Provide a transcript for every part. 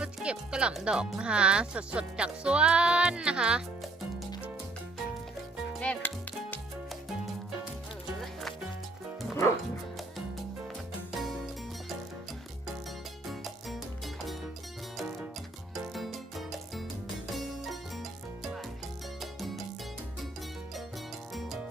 ก็จะเก็บกระหล่ำดอกนะคะสดๆจากสวนนะคะแดง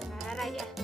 เอออะไรอะ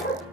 Sure.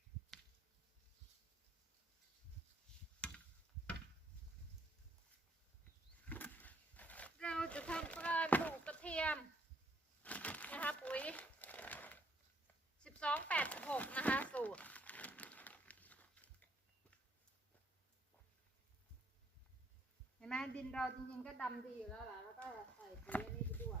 นไหมดินเราจริงๆก็ดำดีอยู่แล้วล่ะแล้วก็ใส่ปุ๋ยอันนี้ไปด้วย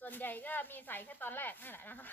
ส่วนใหญ่ก็มีใส่แค่ตอนแรกนั่แหละนะคะ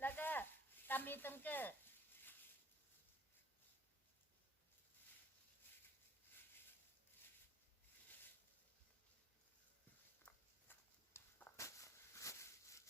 แล้วก็ตามมีตังเกอร์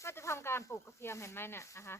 ก็จะทำการปลูกกระเทียมเห็นไหมเนี่ยนะคะ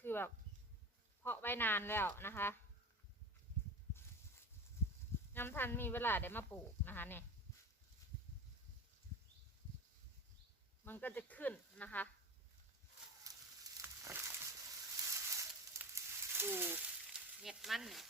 คือแบบ เพาะไว้นานแล้วนะคะน้ำทันมีเวลาได้มาปลูกนะคะเนี่ยมันก็จะขึ้นนะคะดูเน็ดมันเนี่ย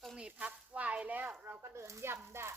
ตรงนี้พักไวายแล้วเราก็เดินย่ำได้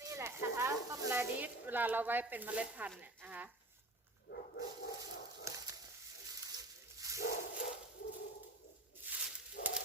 นี่แหละนะคะต้นแรดิสเว ลาเราไว้เป็นเมล็ดพันธุ์เนี่ยนะคะ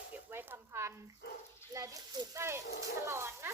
เก็บไว้ทำพันธุ์แรดิสปลูกได้ตลอดนะ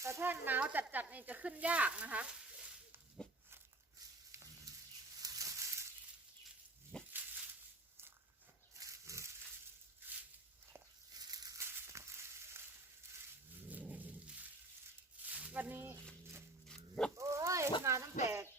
แต่ถ้าหนาวจัดๆนี่จะขึ้นยากนะคะ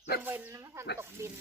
ยังเว้นไม่ทันตกบิน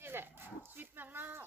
นี่แหละชีวิตเมืองนอก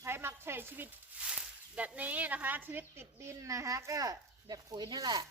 ใช้มักใช้ชีวิต แบบนี้นะคะชีวิตติดดินนะคะ ก็แบบปุ๋ยนี่แหละ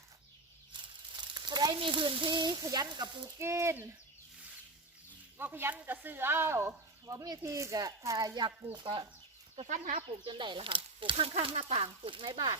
ใครมีพื้นที่ขยันกับปลูกกินว่าขยันกับซื้อเอาว่ามีที่ก็ถ้าอยากปลูกก็ก็สรรหาปลูกจนได้ละค่ะปลูกข้างๆหน้าต่างปลูกในบ้าน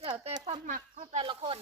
แล้วแต่ความมักของแต่ละคน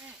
อืม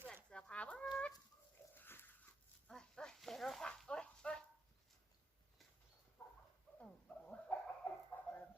เปื่อนเสื้อผ้าเบิดโอ้ยโอ้ยเดี๋ยวเราค่ะโอ้ยโอ้ยโอ้โหเอิ่ม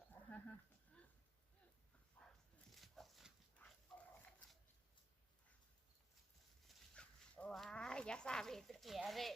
ว้ายอย่าสาบตะเกียเลย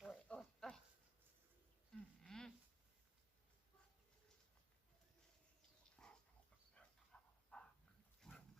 โอ้ยโอ้ยโอ้ยอืม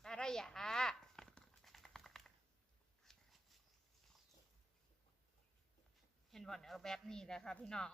อะไรอย่าเห็นบ่เนเอาแบบนี้แหละค่ะพี่น้อง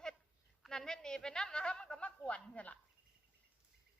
เฮ็ดนั่นเฮ็ดนี่ไปนั่นะคะมันก็มากวนใช่ละ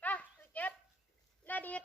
ไปคือเก็บและดิด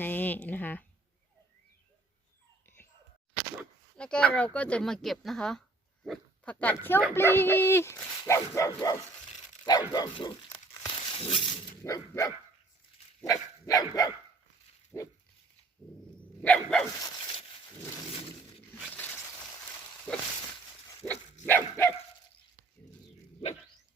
นี่นะคะ แล้วก็เราก็จะมาเก็บนะคะ ผักกาดเขียวปลี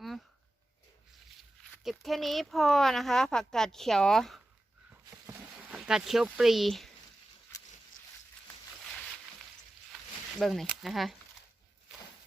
อืมเก็บแค่นี้พอนะคะ ผักกาดเขียว ผักกาดเขียวปลี เบิ่งนี่นะคะ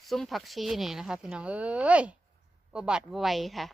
ซุ้มผักชีนี่นะคะ พี่น้องเอ้ยบบัดไวค่ะ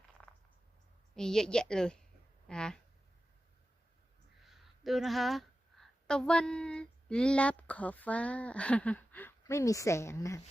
มีเยอะแยะเลยนะคะดูนะคะตะวันลับขอบฟ้า ไม่มีแสงนะคะ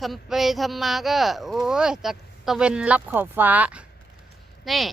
ทำไปทำมาก็ โอ้ยจากตะเวนรับขอบฟ้า นี่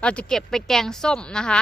เราจะเก็บไปแกงส้มนะคะ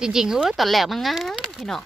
จริงๆอู้ตอนแรกมันงามพี่น้อง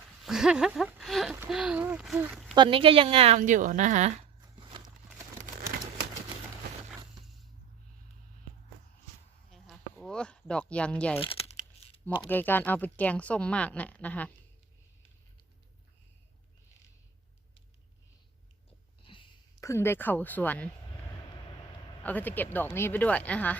ตอนนี้ก็ยังงามอยู่นะคะโอ้ดอกยางใหญ่ เหมาะแก่การเอาไปแกงส้มมากนะนะคะ พึ่งได้เข่าสวน เราก็จะเก็บดอกนี้ไปด้วยนะคะ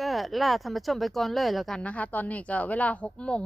ก็ล่าธรรมชมไปก่อนเลยแล้วกันนะคะ ตอนนี้ก็เวลาหกโมง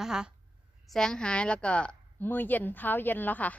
นะคะ แสงหายแล้วก็มือเย็นเท้าเย็นแล้วค่ะ